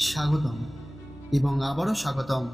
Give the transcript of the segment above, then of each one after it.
স্বাগতম। এবং আবারও স্বাগতম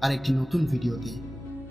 আরেকটি নতুন ভিডিওতে।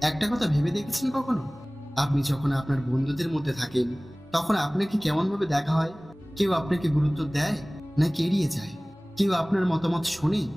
একটা কথা ভেবে দেখেছেন কখনো? আপনি যখন আপনার বন্ধুদের মধ্যে থাকেন, তখন আপনাকে কেমনভাবে দেখা হয়? কেউ আপনাকে গুরুত্ব দেয় নাকি এড়িয়ে যায়? কেউ আপনার মতামত শোনে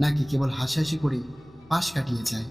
নাকি কেবল হাসাহাসি করে পাশ কাটিয়ে যায়?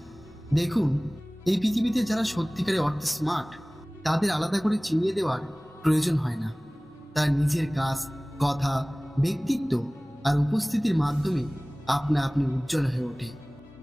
দেখুন, এই পৃথিবীতে যারা সত্যিকারে অর্থে স্মার্ট তাদের আলাদা করে চিনিয়ে দেওয়ার প্রয়োজন হয় না। তার নিজের কাজ, কথা, ব্যক্তিত্ব আর উপস্থিতির মাধ্যমে আপনা আপনি উজ্জ্বল হয়ে ওঠে।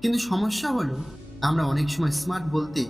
কিন্তু সমস্যা হলো, আমরা অনেক সময় স্মার্ট বলতে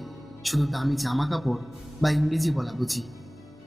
শুধু দামি জামা কাপড় বা ইংরেজি বলা বুঝি।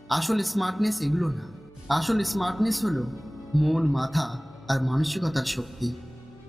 আসলে স্মার্টনেস এগুলো না। আসলে স্মার্টনেস হলো মন, মাথা আর মানসিকতার শক্তি।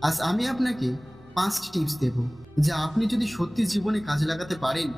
আজ আমি আপনাকে পাঁচটি টিপস দেব, যা আপনি যদি সত্যি জীবনে কাজে লাগাতে পারেন,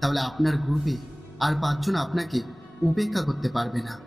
তাহলে আপনার গ্রুপে আর পাঁচজন আপনাকে উপেক্ষা করতে পারবে না।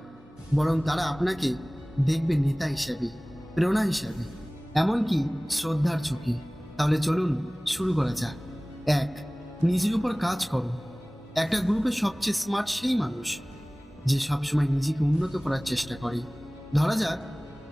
বরং তারা আপনাকে দেখবে নেতা হিসাবে, প্রেরণা হিসাবে। এমনকি শ্রদ্ধার ঝুঁকি তাহলে চলুন শুরু করা যাক। এক, নিজের উপর কাজ করো। একটা গ্রুপে সবচেয়ে স্মার্ট সেই মানুষ যে সবসময় নিজেকে উন্নত করার চেষ্টা করে। ধরা যাক,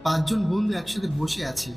পাঁচজন বন্ধু একসাথে বসে আছে।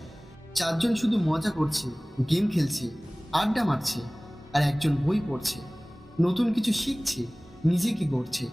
চারজন শুধু মজা করছে, গেম খেলছে, আড্ডা মারছে, আর একজন বই পড়ছে। নতুন কিছু শিখছে, নিজেকে গড়ছে।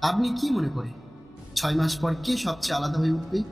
আপনি কি মনে করেন? ছয় মাস পর কে সবচেয়ে আলাদা হয়ে উঠবে?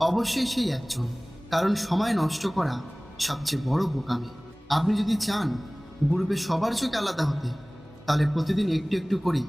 অবশ্যই সেই একজন। কারণ সময় নষ্ট করা সবচেয়ে বড় বোকামি। আপনি যদি চান গ্রুপে সবার চোখে আলাদা হতে, তাহলে প্রতিদিন একটু একটু করে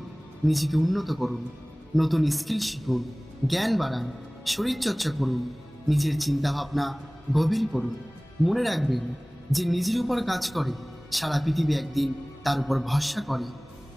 নিজেকে উন্নত করুন, নতুন স্কিল শিখুন, জ্ঞান বাড়ান, শরীরচর্চা করুন, নিজের চিন্তাভাবনা গভীর করুন। মনে রাখবেন যে নিজের উপর কাজ করে, সারা পৃথিবী একদিন তার উপর ভরসা করে।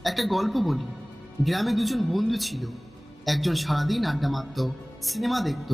একটা গল্প বলি, গ্রামে দুজন বন্ধু ছিল, একজন সারাদিন আড্ডা মারত, সিনেমা দেখত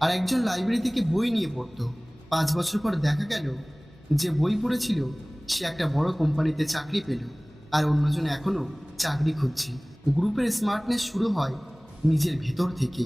আর একজন লাইব্রেরি থেকে বই নিয়ে পড়তো। পাঁচ বছর পর দেখা গেল যে বই পড়েছিল, সে একটা বড় কোম্পানিতে চাকরি পেল আর অন্যজন এখনও চাকরি খুঁজছে। গ্রুপের স্মার্টনেস শুরু হয় নিজের ভেতর থেকে।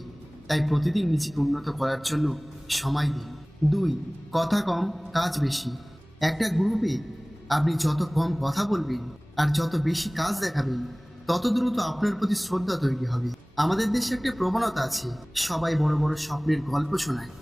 তাই প্রতিদিন নিজেকে উন্নত করার জন্য সময় দিন দুই, কথা কম, কাজ বেশি। একটা গ্রুপে আপনি যত কম কথা বলবেন আর যত বেশি কাজ দেখাবেন, তত দ্রুত আপনার প্রতি শ্রদ্ধা তৈরি হবে। আমাদের দেশে একটা প্রবণতা আছে, সবাই বড় বড় স্বপ্নের গল্প শোনায়,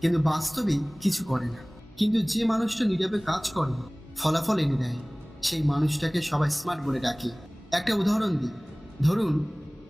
কিন্তু বাস্তবে কিছু করে না। কিন্তু যে মানুষটা নীরবে কাজ করে, ফলাফল এনে দেয়, সেই মানুষটাকে সবাই স্মার্ট বলে ডাকে। একটা উদাহরণ দিই, ধরুন,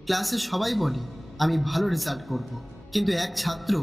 ক্লাসে সবাই বলে, আমি ভালো রেজাল্ট করব। কিন্তু এক ছাত্র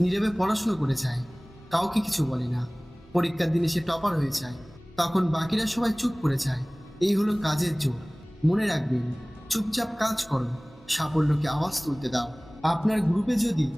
নীরবে পড়াশুনো করে যায়, কাউকে কিছু বলে না। পরীক্ষার দিনে সে টপার হয়ে যায়, তখন বাকিরা সবাই চুপ করে যায়। এই হলো কাজের জোর। মনে রাখবেন, চুপচাপ কাজ করো। সাফল্যকে আওয়াজ তুলতে দাও। আপনার গ্রুপে যদি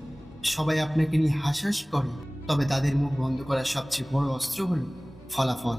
সবাই আপনাকে নিয়ে হাসাহাসি করে, তবে তাদের মুখ বন্ধ করার সবচেয়ে বড় অস্ত্র হল ফলাফল।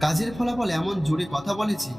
কাজের ফলাফল এমন জোরে কথা বলে যে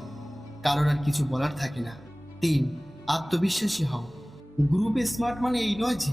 কারোর আর কিছু বলার থাকে না। তিন, আত্মবিশ্বাসী হও। গ্রুপে স্মার্ট মানে এই নয় যে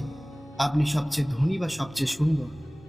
আপনি সবচেয়ে ধনী বা সবচেয়ে সুন্দর।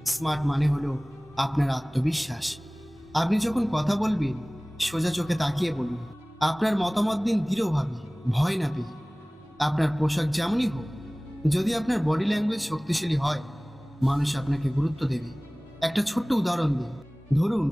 স্মার্ট মানে হলো আপনার আত্মবিশ্বাস। আপনি যখন কথা বলবেন, সোজা চোখে তাকিয়ে বলুন, আপনার মতামত দিন দৃঢ়ভাবে, ভয় না পেয়ে। আপনার পোশাক যেমনই হোক, যদি আপনার বডি ল্যাঙ্গুয়েজ শক্তিশালী হয়, মানুষ আপনাকে গুরুত্ব দেবে। একটা ছোট্ট উদাহরণ দিন ধরুন,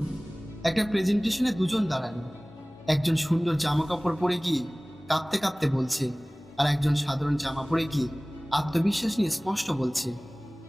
একটা প্রেজেন্টেশনে দুজন দাঁড়ানো। একজন সুন্দর জামা কাপড় পরে গিয়ে কাঁপতে কাঁপতে বলছে, আর একজন সাধারণ জামা পরে গিয়ে আত্মবিশ্বাস নিয়ে স্পষ্ট বলছে,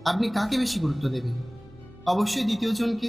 আপনি কাকে বেশি গুরুত্ব দেবেন? অবশ্যই দ্বিতীয়জনকে।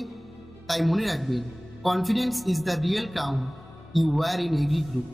তাই মনে রাখবেন confidence is the real crown you wear in every group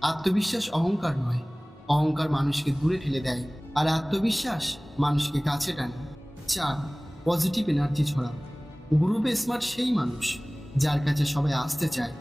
আত্মবিশ্বাস অহংকার নয়। অহংকার মানুষকে দূরে ঠেলে দেয় আর আত্মবিশ্বাস মানুষকে কাছে টানে। চার পজিটিভ এনার্জি ছড়াও। গ্রুপে স্মার্ট সেই মানুষ যার কাছে সবাই আসতে চায়।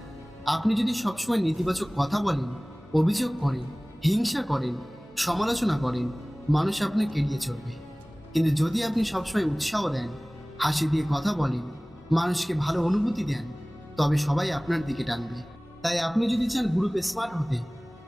আপনি যদি সবসময় নেতিবাচক কথা বলেন, অভিযোগ করেন, হিংসা করেন, সমালোচনা করেন, মানুষ আপনাকে এড়িয়ে চলবে। কিন্তু যদি আপনি সবসময় উৎসাহ দেন, হাসি দিয়ে কথা বলেন, মানুষকে ভালো অনুভূতি দেন, তবে সবাই আপনার দিকে টানবে। তাই আপনি যদি চান গ্রুপে স্মার্ট হতে,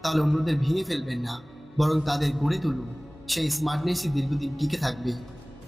তাহলে অন্যদের ভেঙে ফেলবেন না। বরং তাদের গড়ে তুলুন। সেই স্মার্টনেসই দীর্ঘদিন টিকে থাকবে।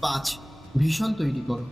পাঁচ, ভীষণ তৈরি করো।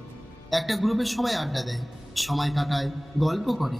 একটা গ্রুপে সবাই আড্ডা দেয়, সময় কাটায়, গল্প করে।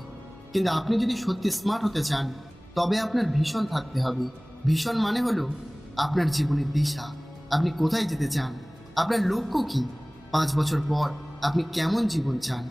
কিন্তু আপনি যদি সত্যি স্মার্ট হতে চান, তবে আপনার ভীষণ থাকতে হবে। ভীষণ মানে হলো আপনার জীবনের দিশা। আপনি কোথায় যেতে চান? আপনার লক্ষ্য কি? পাঁচ বছর পর আপনি কেমন জীবন চান?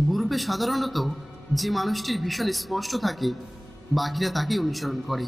গ্রুপে সাধারণত যে মানুষটির ভীষণ স্পষ্ট থাকে, বাকিরা তাকেই অনুসরণ করে।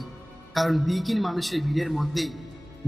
কারণ দিকহীন মানুষের ভিড়ের মধ্যেই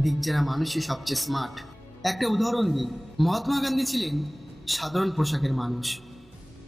দিক যারা মানুষই সবচেয়ে স্মার্ট একটা উদাহরণ দিই, মহাত্মা গান্ধী ছিলেন সাধারণ পোশাকের মানুষ,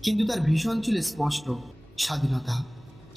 কিন্তু তার ভীষণ ছিল স্পষ্ট স্বাধীনতা।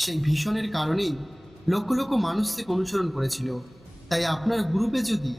সেই ভীষণের কারণেই লক্ষ লক্ষ মানুষ থেকে অনুসরণ করেছিল। তাই আপনার গ্রুপে যদি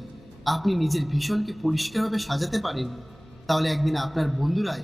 আপনি নিজের ভীষণকে পরিষ্কারভাবে সাজাতে পারেন, তাহলে একদিন আপনার বন্ধুরাই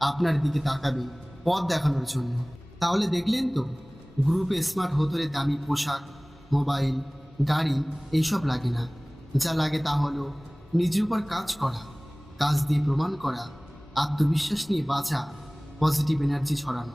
আপনার দিকে তাকাবে পথ দেখানোর জন্য। তাহলে দেখলেন তো, গ্রুপে স্মার্ট হতরে দামি পোশাক মোবাইল, গাড়ি এইসব লাগে না। যা লাগে তা হলো নিজের উপর কাজ করা, কাজ দিয়ে প্রমাণ করা, আত্মবিশ্বাস নিয়ে বাঁচা পজিটিভ এনার্জি ছড়ানো।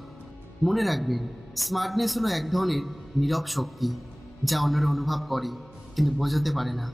মনে রাখবেন স্মার্টনেস হলো এক ধরনের নীরব শক্তি, যা অন্যরা অনুভব করে কিন্তু বোঝাতে পারে না।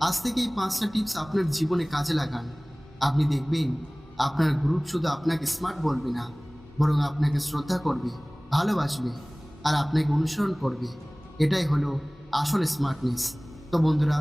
আজ থেকে এই পাঁচটা টিপস আপনার জীবনে কাজে লাগান। আপনি দেখবেন, আপনার গ্রুপ শুধু আপনাকে স্মার্ট বলবে না, বরং আপনাকে শ্রদ্ধা করবে, ভালোবাসবে, আর আপনাকে অনুসরণ করবে। এটাই হলো আসল স্মার্টনেস তো বন্ধুরা,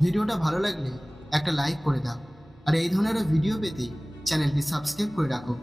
ভিডিওটা ভালো লাগলে একটা লাইক করে দাও। আর এই ধরনের ভিডিও পেতে চ্যানেলটি সাবস্ক্রাইব করে রাখো।